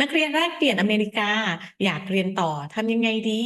นักเรียนแรกเปลี่ยนอเมริกา อยากเรียนต่อทำยังไงดี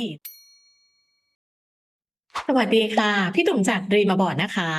สวัสดีค่ะ พี่ตุ่มจากรีมาบอร์ดนะคะ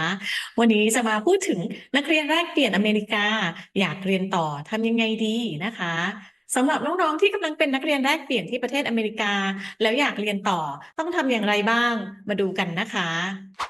วันนี้จะมาพูดถึงนักเรียนแรกเปลี่ยนอเมริกา อยากเรียนต่อทำยังไงดีนะคะสำหรับน้องๆที่กำลังเป็นนักเรียนแรกเปลี่ยนที่ประเทศอเมริกา แล้วอยากเรียนต่อต้องทำอย่างไรบ้างมาดูกันนะคะ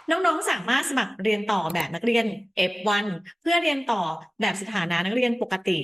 น้องๆสามารถสมัครเรียนต่อแบบนักเรียน F1 เพื่อเรียนต่อแบบสถานะนักเรียนปกติ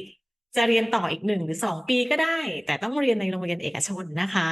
จะเรียนต่ออีกหนึ่งหรือสองปีก็ได้ แต่ต้องเรียนในโรงเรียนเอกชนนะคะ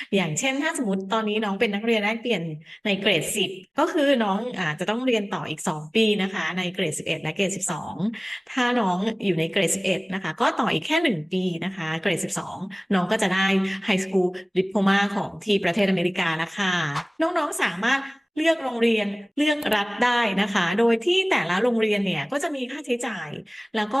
อย่างเช่น ถ้าสมมติตอนนี้น้องเป็นนักเรียนแรกเปลี่ยนในเกรด10ก็คือน้องอาจจะต้องเรียนต่ออีก2ปีนะคะ ในเกรด11และเกรด12ถ้าน้องอยู่ในเกรด11นะคะ ก็ต่ออีกแค่1ปีนะคะ เกรด12น้องก็จะได้ไฮสคูลดิปโ o มาของที่ประเทศอเมริกาแล้วค่ะน้องๆสามารถ เลือกโรงเรียนเลือกรัฐได้นะคะ โดยที่แต่ละโรงเรียนเนี่ยก็จะมีค่าใช้จ่าย แล้วก็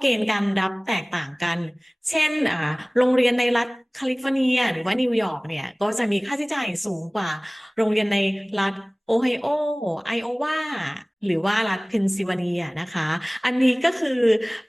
เกณฑ์การรับแตกต่างกัน เช่นโรงเรียนในรัฐแคลิฟอร์เนีย หรือว่านิวยอร์กเนี่ยก็จะมีค่าใช้จ่ายสูงกว่า โรงเรียนในรัฐโอไฮโอ ไอโอวา หรือว่ารัฐเพนซิลเวเนียนะคะ อันนี้ก็คือ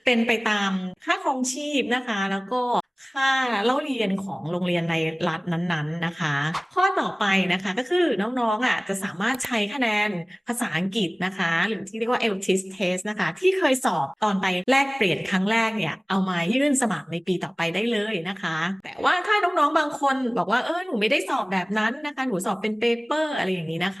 เป็นไปตามค่าครองชีพนะคะ แล้วก็ ค่าเล่าเรียนของโรงเรียนในรัฐนั้นๆนะคะ ข้อต่อไปนะคะก็คือน้องๆอะจะสามารถใช้คะแนนภาษาอังกฤษนะคะ หรือที่เรียกว่า LTIS test นะคะ ที่เคยสอบตอนไปแลกเปลี่ยนครั้งแรกเนี่ย เอามายื่นสมัครในปีต่อไปได้เลยนะคะ แต่ว่าถ้าน้องๆบางคนบอกว่าเออหนูไม่ได้สอบแบบนั้นนะคะ หนูสอบเป็นเปเปอร์อะไรอย่างนี้นะค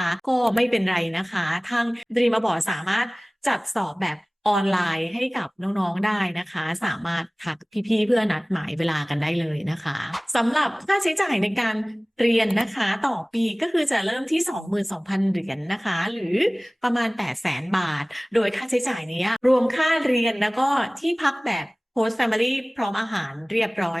ะ ก็ไม่เป็นไรนะคะ ทาง Dreamaboard สามารถจัดสอบแบบ ออนไลน์ให้กับน้องๆได้นะคะ สามารถทักพี่ๆเพื่อนัดหมายเวลากันได้เลยนะคะสำหรับค่าใช้จ่ายในการเรียนนะคะ ต่อปีก็คือจะเริ่มที่ 22,000 เหรียญนะคะ หรือประมาณ 800,000 บาท โดยค่าใช้จ่ายนี้รวมค่าเรียนแล้วก็ที่พักแบบ Host Family พร้อมอาหารเรียบร้อย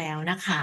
แล้วนะคะ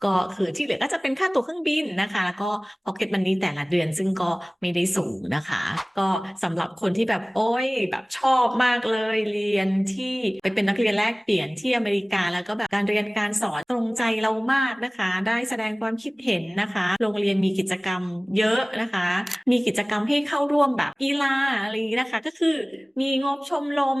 ก็คือที่เหลือก็จะเป็นค่าตั๋วเครื่องบินนะคะ แล้วก็ Pocket Money แต่ละเดือนซึ่งก็ไม่ได้สูงนะคะ ก็สำหรับคนที่แบบโอ้ยแบบชอบมากเลยเรียนที่ไปเป็นนักเรียนแลกเปลี่ยนที่อเมริกา แล้วก็แบบการเรียนการสอนตรงใจเรามากนะคะ ได้แสดงความคิดเห็นนะคะ โรงเรียนมีกิจกรรมเยอะนะคะ มีกิจกรรมให้เข้าร่วมแบบกีฬาอะไรนะคะ ก็คือมีงบชมรม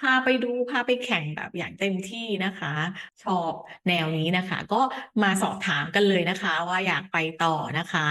พาไปดูพาไปแข่งแบบอย่างเต็มที่นะคะชอบแนวนี้นะคะ ก็มาสอบถามกันเลยนะคะ ว่าอยากไปต่อนะคะ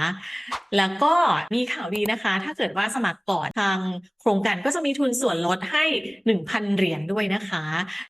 แล้วก็มีข่าวดีนะคะ ถ้าเกิดว่าสมัครก่อนทางโครงการก็จะมีทุนส่วนลดให้ 1,000 เหรียญด้วยนะคะ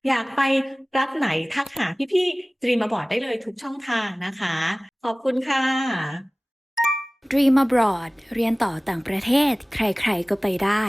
อยากไปรัฐไหนทักหาพี่ๆ Dream Abroad ได้เลยทุกช่องทางนะคะ ขอบคุณค่ะ Dream Abroad เรียนต่อต่างประเทศ ใครๆก็ไปได้